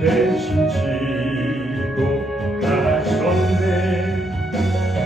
대신 지고 가셨네.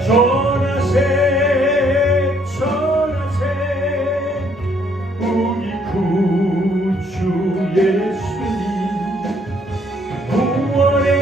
전하세 전하세. 우리 구주 예수님 구원의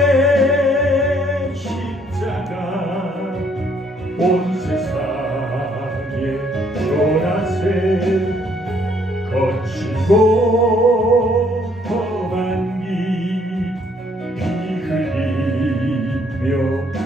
십자가 온 세상에 전하세. 거치고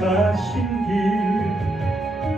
가신 길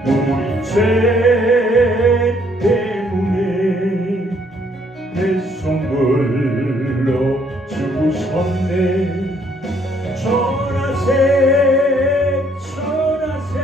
우리 죄 때문에 배송물로 주셨네. 전하세 전하세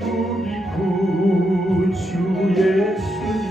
우리 구주 예수님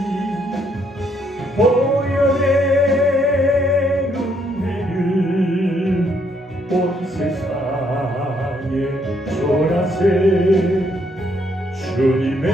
보혈의 은혜를 온 세상에 전하세 주님의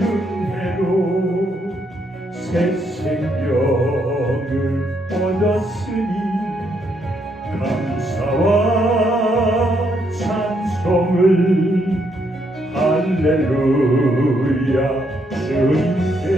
은혜로 새 생명을 얻었으니 감사와 찬송을 할렐루야 주님께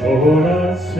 초라스